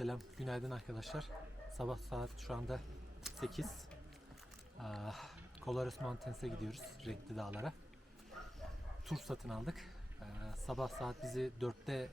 Selam, günaydın arkadaşlar. Sabah saat şu anda 8. Ah, Colorado Mountains'e gidiyoruz, renkli dağlara. Tur satın aldık. Ee, sabah saat bizi 4'te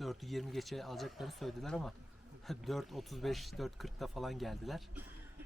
4'ü 20 geçe alacaklarını söylediler ama 4.35, 4.40'da falan geldiler.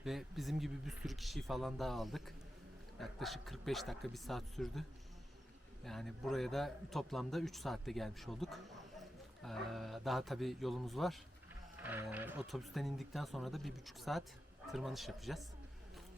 Ve bizim gibi bir sürü kişiyi falan daha aldık. Yaklaşık 45 dakika, 1 saat sürdü. Yani buraya da toplamda 3 saatte gelmiş olduk. Ee, daha tabi yolumuz var. Ee, otobüsten indikten sonra da bir buçuk saat tırmanış yapacağız.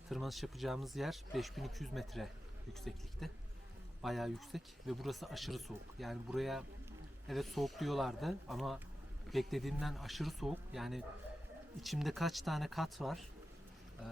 Tırmanış yapacağımız yer 5200 metre yükseklikte. Bayağı yüksek ve burası aşırı soğuk. Yani buraya evet soğuk diyorlardı ama beklediğimden aşırı soğuk. Yani içimde kaç tane kat var. Ee,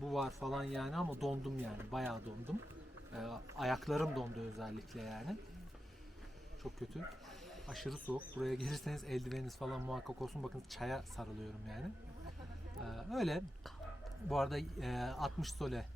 bu var falan yani ama dondum yani. Bayağı dondum. Ee, ayaklarım dondu özellikle yani. Çok kötü aşırı soğuk. Buraya gelirseniz eldiveniniz falan muhakkak olsun. Bakın çaya sarılıyorum yani. Ee, öyle. Bu arada e, 60 sole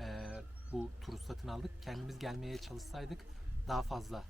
e, bu turu satın aldık. Kendimiz gelmeye çalışsaydık daha fazla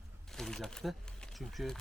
olacaktı. Çünkü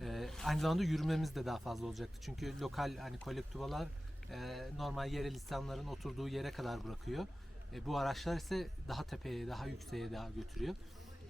e, aynı zamanda yürümemiz de daha fazla olacaktı. Çünkü lokal hani kolektivalar e, normal yerel insanların oturduğu yere kadar bırakıyor. E, bu araçlar ise daha tepeye, daha yükseğe daha götürüyor.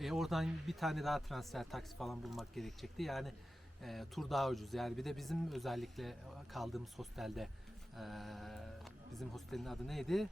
E, oradan bir tane daha transfer taksi falan bulmak gerekecekti. Yani e, tur daha ucuz. Yani bir de bizim özellikle kaldığımız hostelde e, bizim hostelin adı neydi?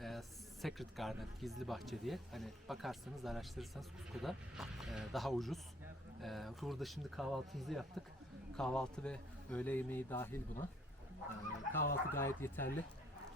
E, Secret Garden, gizli bahçe diye. Hani bakarsanız, araştırırsanız Cusco'da e, daha ucuz. E, burada şimdi kahvaltımızı yaptık. Kahvaltı ve öğle yemeği dahil buna. E, kahvaltı gayet yeterli.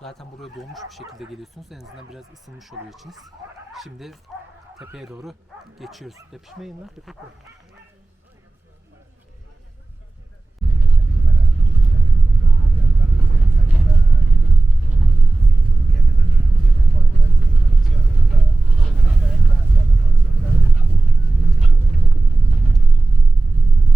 Zaten buraya donmuş bir şekilde geliyorsunuz. En azından biraz ısınmış oluyor içiniz. Şimdi tepeye doğru geçiyoruz. Tepişmeyin lan köpek.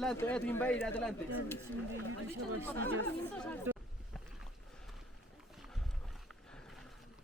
Adelante, Edwin Bayır adelante.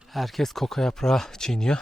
Herkes koka yaprağı çiğniyor.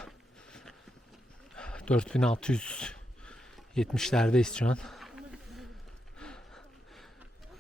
4670'lerdeyiz şu an.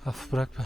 Af bırak be.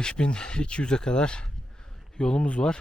5200'e kadar yolumuz var.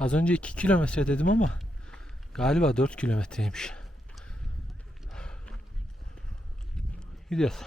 Az önce 2 kilometre dedim ama galiba 4 kilometreymiş. Gidiyoruz.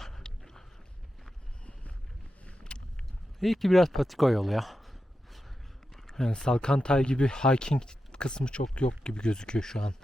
İyi ki biraz patiko yol ya. Yani Salkantay gibi hiking kısmı çok yok gibi gözüküyor şu an.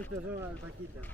Estos son alpaquitas.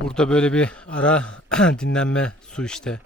Burada böyle bir ara dinlenme su işte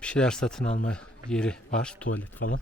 bir şeyler satın alma yeri var. Tuvalet falan.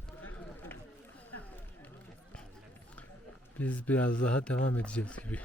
Biz biraz daha devam edeceğiz gibi.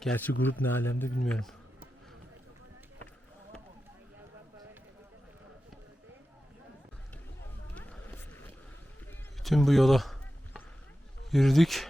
Gerçi grup ne alemde bilmiyorum. Bütün bu yolu yürüdük.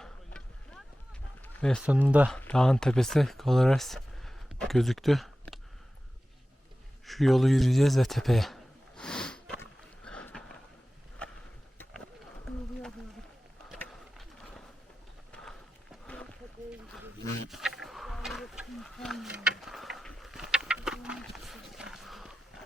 Ve sonunda dağın tepesi Colorados gözüktü. Şu yolu yürüyeceğiz ve tepeye.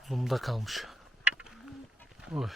Zoom'da kalmış. Oy.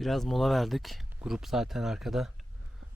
Biraz mola verdik. Grup zaten arkada.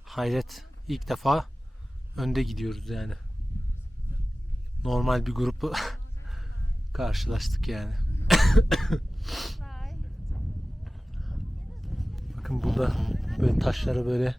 Hayret ilk defa önde gidiyoruz yani. Normal bir grupu karşılaştık yani. Bakın burada böyle taşlara böyle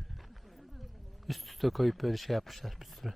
Üst üste koyup böyle şey yapmışlar bir sürü.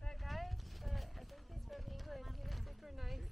That guy, uh, I think he's from England. He was super nice.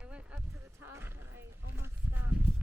I went up to the top and I almost stopped.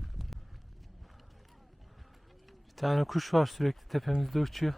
Bir tane kuş var sürekli tepemizde uçuyor.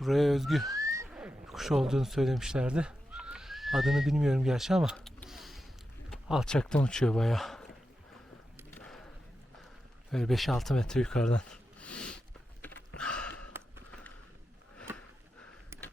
Buraya özgü kuş olduğunu söylemişlerdi. Adını bilmiyorum gerçi ama alçaktan uçuyor bayağı. Böyle 5-6 metre yukarıdan.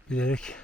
Bilerek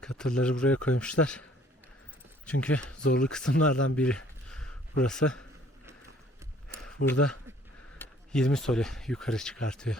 katırları buraya koymuşlar. Çünkü zorlu kısımlardan biri burası. Burada 20 soli yukarı çıkartıyor.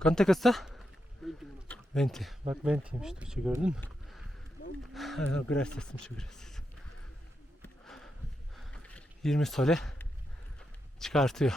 Quanto custa? 20. Bak 20'ymiş Tuğçe gördün mü? Gracias, muchas gracias. 20 sole çıkartıyor.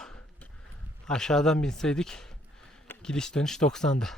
Aşağıdan binseydik gidiş dönüş 90'dı.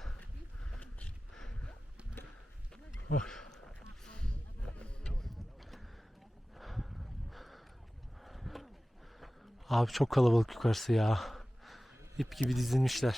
Oh. Abi çok kalabalık yukarısı ya. İp gibi dizilmişler.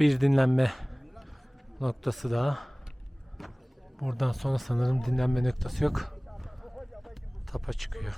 Bir dinlenme noktası daha. Buradan sonra sanırım dinlenme noktası yok. Tapa çıkıyor.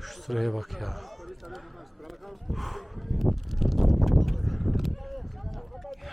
Şu sıraya bak ya.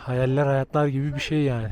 Hayaller hayatlar gibi bir şey yani.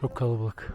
Çok kalabalık.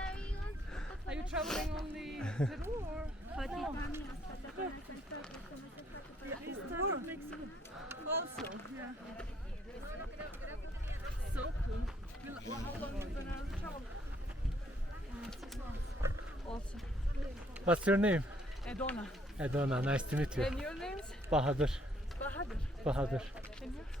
What's your name? Edona. Edona, nice to meet you. And your name's Bahadır. Bahadır. Bahadır. And you?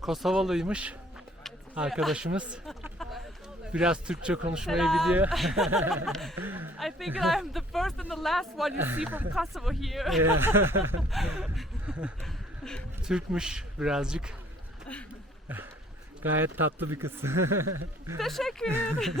Kosovalıymış arkadaşımız. Biraz Türkçe konuşmayı Selam. biliyor. I think I'm the first and the last one you see from Kosovo here. Türkmüş birazcık. Gayet tatlı bir kız. Teşekkür.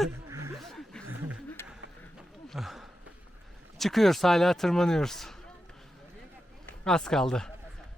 Çıkıyoruz hala tırmanıyoruz. Az kaldı.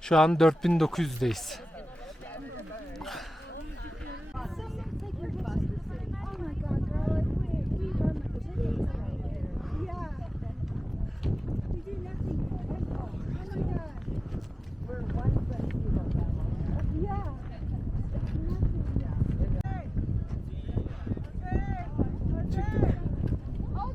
Şu an 4900'deyiz.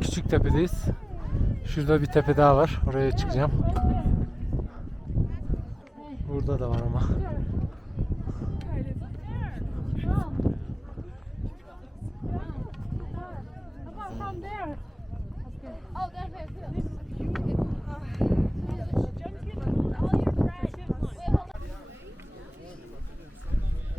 Küçük tepedeyiz. Şurada bir tepe daha var. Oraya çıkacağım. Burada da var ama.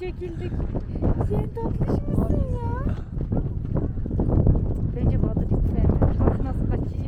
Çekildik. Sen tatlış mısın ya? Bence Bahadır hiç sevmez. Bak nasıl kaçıyor.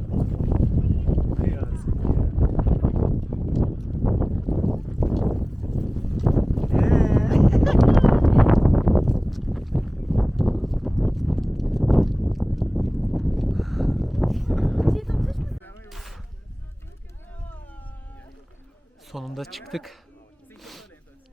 Sonunda çıktık.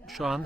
Şu an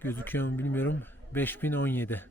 gözüküyor mu bilmiyorum. 5017.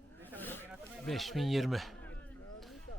5020.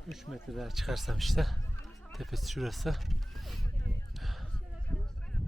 3 metre daha çıkarsam işte. Tepesi şurası.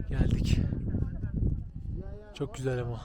Geldik. Çok güzel ama.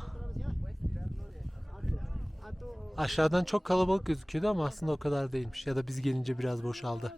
Aşağıdan çok kalabalık gözüküyordu ama aslında o kadar değilmiş. Ya da biz gelince biraz boşaldı.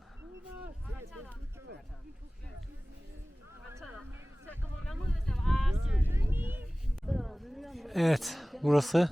Evet, burası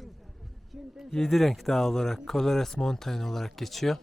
Yedi renk dağ olarak Colores Mountain olarak geçiyor.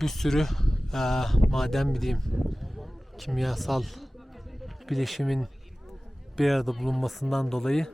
Bir sürü eee, maden mi diyeyim kimyasal bileşimin bir arada bulunmasından dolayı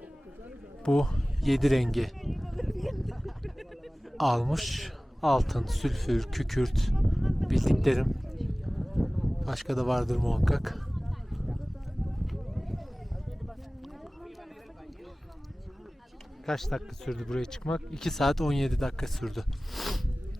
bu yedi rengi almış. Altın, sülfür, kükürt bildiklerim. Başka da vardır muhakkak. Kaç dakika sürdü buraya çıkmak? 2 saat 17 dakika sürdü.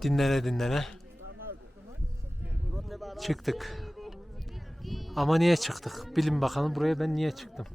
Dinlene dinlene. Çıktık. Ama niye çıktık? Bilin bakalım buraya ben niye çıktım?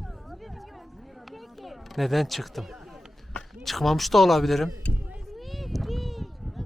Neden çıktım? Çıkmamış da olabilirim.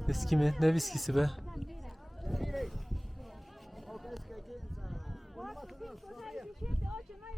Viski mi? Ne viskisi be?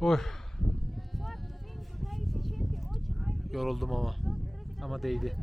Oy. Yoruldum ama. Ama değdi.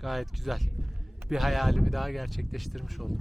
Gayet güzel. Bir hayalimi daha gerçekleştirmiş oldum.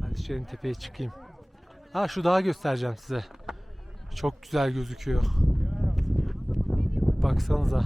Hadi şöyle tepeye çıkayım. Ha şu dağı göstereceğim size. Çok güzel gözüküyor. Baksanıza.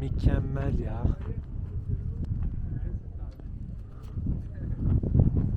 Mükemmel ya.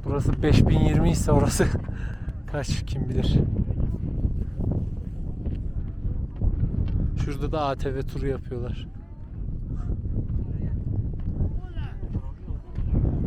Burası 5020 ise orası kaç kim bilir. Şurada da ATV turu yapıyorlar.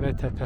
Ve tepe.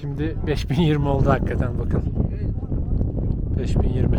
Şimdi 5020 oldu hakikaten bakın. 5020.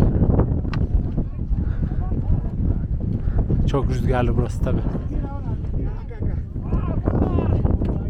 Çok rüzgarlı burası tabi.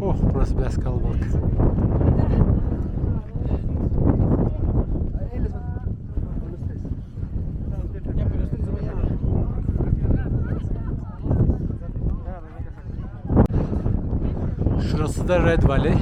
Oh burası biraz kalabalık. Da Red Valley.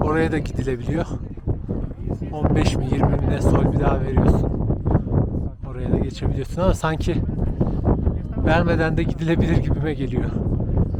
Oraya da gidilebiliyor. 15 mi 20 mi ne sol bir daha veriyorsun. Oraya da geçebiliyorsun ama sanki vermeden de gidilebilir gibime geliyor.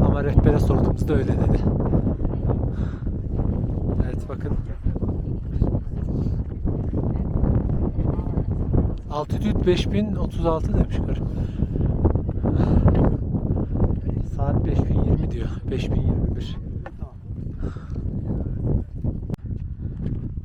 Ama rehbere sorduğumuzda öyle dedi. Evet bakın. Altitude 5036 demiş karı. Saat 5020 diyor. 5021.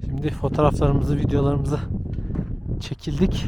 Şimdi fotoğraflarımızı, videolarımızı çekildik.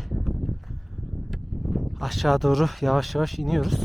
Aşağı doğru yavaş yavaş iniyoruz.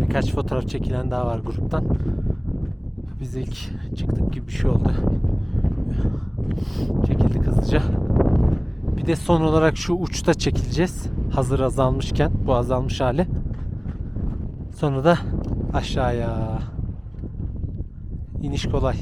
Birkaç fotoğraf çekilen daha var gruptan. Biz ilk çıktık gibi bir şey oldu. Çekildik hızlıca. Bir de son olarak şu uçta çekileceğiz. Hazır azalmışken bu azalmış hali. Sonra da aşağıya. İniş kolay.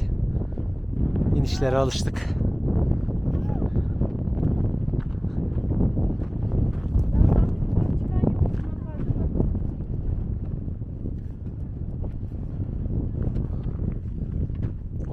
İnişlere alıştık.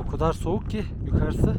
O kadar soğuk ki yukarısı.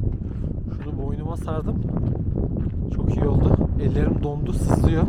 Şunu boynuma sardım. Çok iyi oldu. Ellerim dondu, sızlıyor.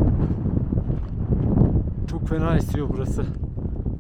Çok fena esiyor burası.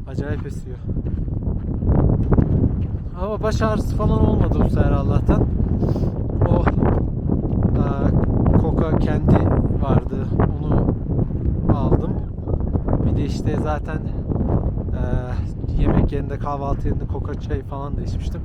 Acayip esiyor. Ama baş ağrısı falan olmadı bu sefer Allah'tan. O aa, koka kendi vardı. Onu aldım. Bir de işte zaten eee, yemek yerinde kahvaltı yerinde koka çay falan da içmiştim.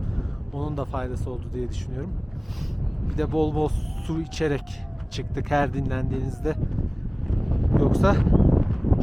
Onun da faydası oldu diye düşünüyorum. Bir de bol bol su içerek çıktık her dinlendiğinizde. Yoksa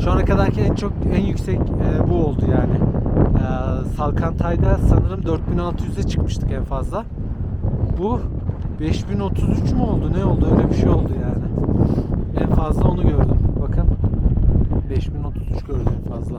şu ana kadarki en çok en yüksek e, bu oldu yani. E, Salkantay'da sanırım 4600'e çıkmıştık en fazla. Bu 5033 mü oldu ne oldu öyle bir şey oldu yani. En fazla onu gördüm. Bakın 5033 gördüm en fazla.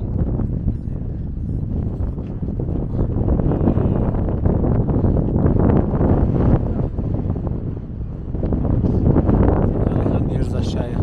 İniyoruz aşağıya.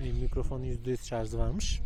Benim mikrofonun %100 şarjı varmış.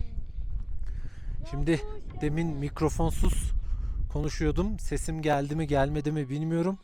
Şimdi demin mikrofonsuz konuşuyordum. Sesim geldi mi gelmedi mi bilmiyorum.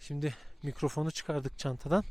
Şimdi mikrofonu çıkardık çantadan.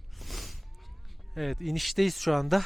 Evet inişteyiz şu anda.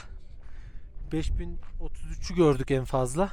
5033'ü gördük en fazla.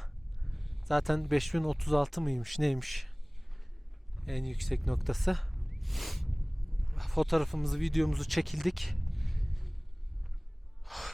Zaten 5036 mıymış neymiş en yüksek noktası. Fotoğrafımızı videomuzu çekildik.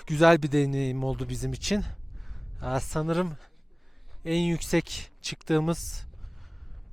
Güzel bir deneyim oldu bizim için. Aa, sanırım en yüksek çıktığımız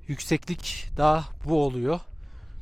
yükseklik dağ bu oluyor.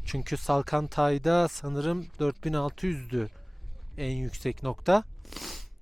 Çünkü Salkantay'da sanırım 4600'dü en yüksek nokta.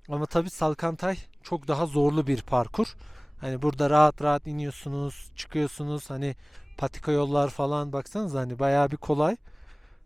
Ama tabii Salkantay çok daha zorlu bir parkur. Hani burada rahat rahat iniyorsunuz, çıkıyorsunuz. Hani patika yollar falan baksanız hani bayağı bir kolay.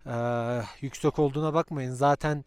Ee, yüksek olduğuna bakmayın. Zaten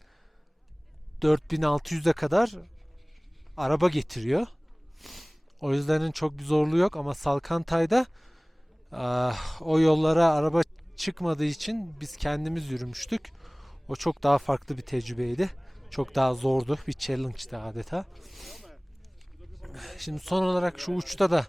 4600'e kadar araba getiriyor. O yüzden çok bir zorluğu yok ama Salkantay'da ah, o yollara araba çıkmadığı için biz kendimiz yürümüştük. O çok daha farklı bir tecrübeydi. Çok daha zordu. Bir challenge'dı adeta. Şimdi son olarak şu uçta da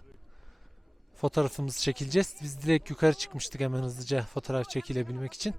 fotoğrafımızı çekileceğiz. Biz direkt yukarı çıkmıştık hemen hızlıca fotoğraf çekilebilmek için.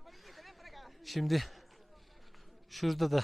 Şimdi şurada da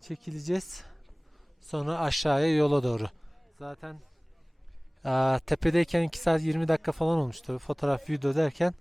çekileceğiz. Sonra aşağıya yola doğru. Zaten tepedeyken 2 saat 20 dakika falan olmuş tabii. Fotoğraf video derken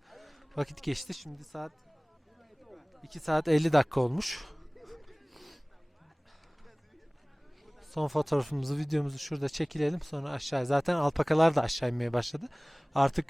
vakit geçti. Şimdi saat 2 saat 50 dakika olmuş. Son fotoğrafımızı, videomuzu şurada çekilelim. Sonra aşağı. Zaten alpakalar da aşağı inmeye başladı. Artık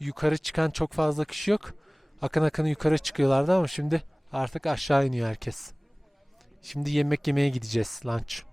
yukarı çıkan çok fazla kişi yok. Akın akın yukarı çıkıyorlardı ama şimdi artık aşağı iniyor herkes. Şimdi yemek yemeye gideceğiz. Lunch.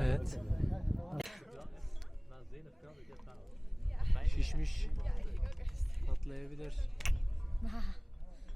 Evet. Şişmiş. Patlayabilir.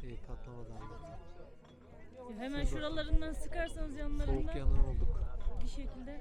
İyi patlamadı Allah'tan. Hemen şuralarından sıkarsanız Soğuk yanlarından yanığı olduk. bir şekilde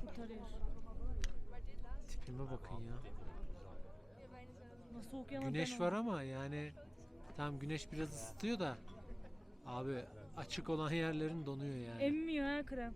kurtarıyor. Tipime bakın ya. Soğuk yanından Güneş var ama yani tam güneş biraz ısıtıyor da abi açık olan yerlerin donuyor yani. Emmiyor ha krem.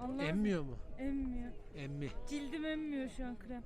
Allah Emmiyor mu? Emmiyor. Emmi. Cildim emmiyor şu an krem.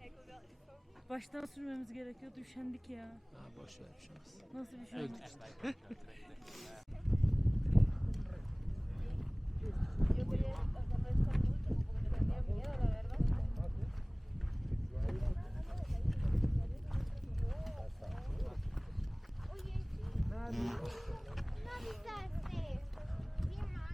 Baştan sürmemiz gerekiyordu. Üşendik ya. Ha boş ver bir şey olmaz. Nasıl bir şey olmaz?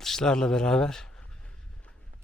Tatlışlarla beraber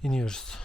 iniyoruz.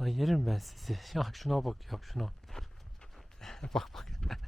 Lan yerim ben sizi. Ya şuna bak ya şuna. bak bak.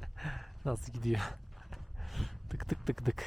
Nasıl gidiyor. tık tık tık tık.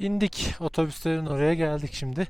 İndik otobüslerin oraya geldik şimdi.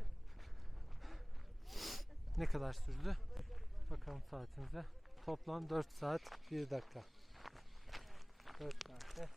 Ne kadar sürdü? Bakalım saatimize. Toplam 4 saat 1 dakika. 4 saatte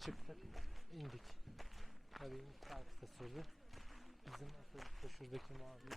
çıktık, indik. Tabii ilk saat sürdü. Bizim otobüste şuradaki mavi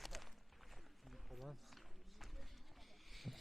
falan.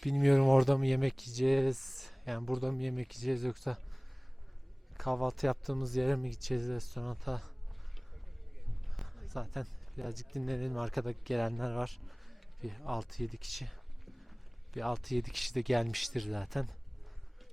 Bilmiyorum orada mı yemek yiyeceğiz? Yani burada mı yemek yiyeceğiz yoksa kahvaltı yaptığımız yere mi gideceğiz restoranta? Zaten birazcık dinlenelim. Arkada gelenler var. Bir 6-7 kişi. Bir 6-7 kişi de gelmiştir zaten.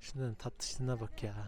Şunların tatlışlığına bak ya.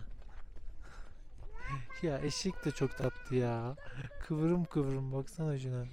Ya eşek de çok tatlı ya. Kıvırım kıvırım baksana şuna.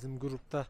Bizim grupta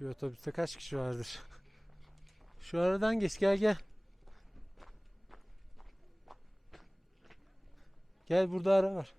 bir otobüste kaç kişi vardır? Şu aradan geç gel gel. Gel burada ara var.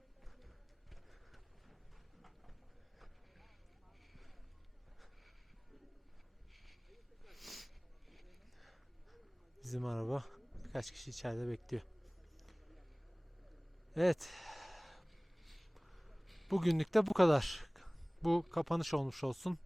Bizim araba birkaç kişi içeride bekliyor. Evet. Bugünlük de bu kadar. Bu kapanış olmuş olsun.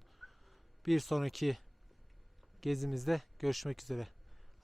Bir sonraki gezimizde görüşmek üzere.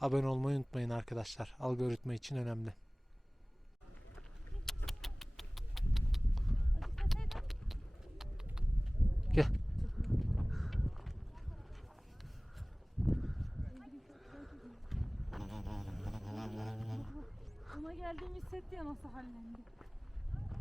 Abone olmayı unutmayın arkadaşlar. Algoritma için önemli. Gel. Ona geldiğimi hissetti ya nasıl hallendi.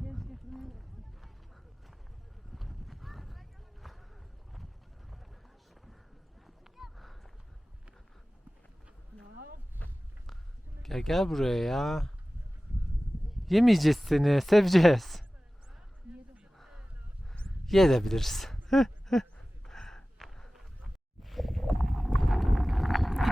Genç getirmeye Gel gel buraya ya. Yemeyeceğiz seni. Seveceğiz. Yiyebiliriz.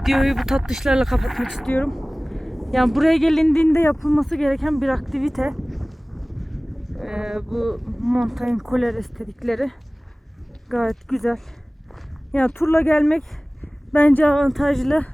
Videoyu bu tatlışlarla kapatmak istiyorum. Yani buraya gelindiğinde yapılması gereken bir aktivite. Ee, bu mountain koler estetikleri. Gayet güzel. Yani turla gelmek bence avantajlı.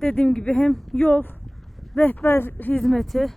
Dediğim gibi hem yol, rehber hizmeti,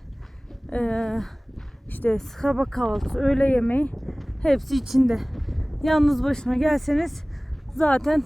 ee, işte sabah kahvaltısı, öğle yemeği hepsi içinde. Yalnız başına gelseniz zaten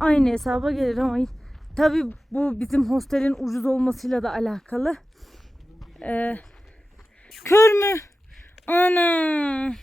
aynı hesaba gelir ama tabi bu bizim hostelin ucuz olmasıyla da alakalı. Ee, kör mü? Ana.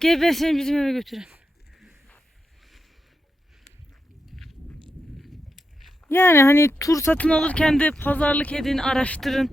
Gel ben seni bizim eve götüreyim. Yani hani tur satın alırken de pazarlık edin, araştırın.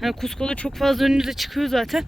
Hani Kusko'da çok fazla önünüze çıkıyor zaten.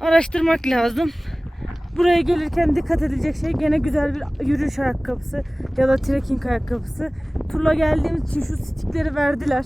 Araştırmak lazım. Buraya gelirken dikkat edilecek şey gene güzel bir yürüyüş ayakkabısı ya da trekking ayakkabısı. Turla geldiğimiz için şu stikleri verdiler.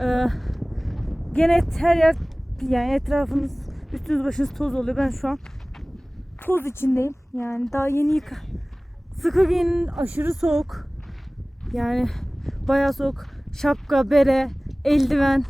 Ee, gene her yer yani etrafınız üstünüz başınız toz oluyor. Ben şu an toz içindeyim. Yani daha yeni yıka. Sıkı giyinin aşırı soğuk. Yani bayağı soğuk. Şapka, bere, eldiven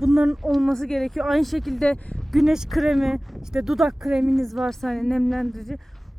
bunların olması gerekiyor. Aynı şekilde güneş kremi, işte dudak kreminiz varsa hani nemlendirici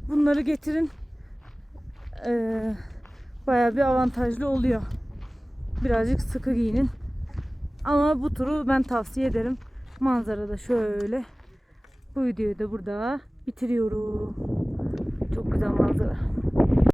bunları getirin. Ee, bayağı bir avantajlı oluyor. Birazcık sıkı giyinin. Ama bu turu ben tavsiye ederim. Manzara da şöyle. Bu videoyu da burada bitiriyorum. Çok güzel manzara.